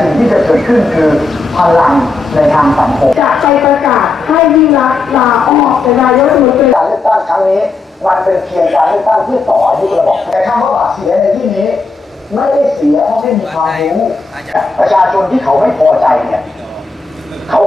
สิ่งที่จะเกิดขึ้นคือพลังในทางสังคมจะไปประกาศให้ยิ่งรักษณ์ลาออกเป็นนายกรัฐมนตรีการเลือกตั้งครั้งนี้ มันเป็นเพียงการเลือกตั้งเพื่อต่ออายุระบบแต่คำว่าบาดเสียในที่นี้ ไม่ได้เสียเพราะไม่มีความรู้ประชาชนที่เขาไม่พอใจเนี่ยเขา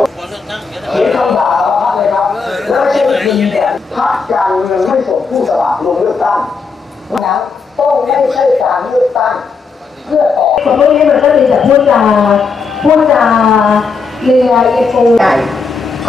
เขียนคำด่าสารพัดเลยครับแล้วไม่ใช่ทีเนี่ยพรรคการเมืองไม่ส่งผู้สมัครลงเลือกตั้งเพราะฉะนั้นต้องไม่ใช่การเลือกตั้ง เพื่อต่อคนพวกนี้มันก็มีแต่พูดจาพูดจาเลียอีฟูใหญ่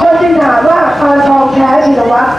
คนจึงถามว่าพานทองแท้ชินวัตร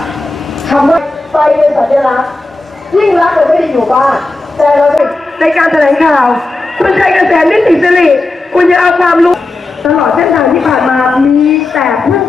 คำว่าไปเป็นสัญลักษณ์ยิ่งรักเราไม่ได้อยู่บ้าน แต่เราในการแถลงข่าวคุณชัยเกษมนิติสิริคุณจะเอาความรู้ตลอดเส้นทางที่ผ่านมามีแต่เพื่อ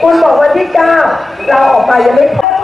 คุณบอกวันที่เก้าเราออกไปยังไม่พอ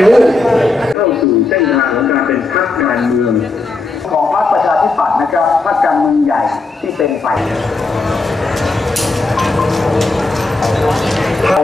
รู้เข้าสู่เส้นทางของการเป็นพรรคการเมือง ของพรรคประชาธิปัตย์นะครับพรรคการเมืองใหญ่ที่เป็นฝ่าย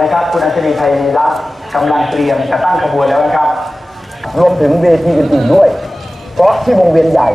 นะครับคุณอัญชลีไทยในรัฐกำลังเตรียมจะตั้งขบวนแล้วนะครับ รวมถึงเวทีอื่นๆด้วย เพราะที่วงเวียนใหญ่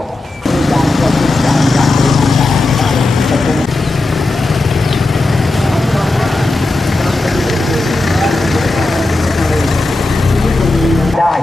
ได้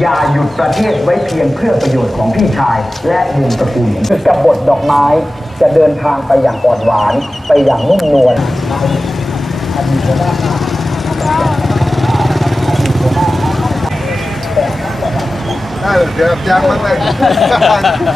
อย่าหยุดประเทศไว้เพียงเพื่อประโยชน์ของพี่ชาย และวงตระกูลคือกบฏดอกไม้จะเดินทางไปอย่างอ่อนหวาน ไปอย่างนุ่มนวลเดี๋ยวยังมันเลย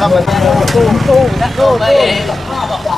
ทำมันกว่า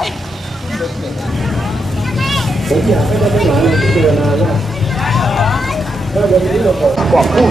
ผู้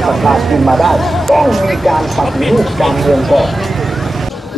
ศรัทธาคืนมาได้ ต้องมีการปฏิรูปการเมืองก่อน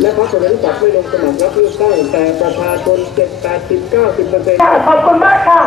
และพรรคประชาธิปัตย์ไม่ลงสมัครรับเลือกตั้งแต่ประชาชน7 80 90เปอร์เซ็นต์ขอบคุณมากค่ะ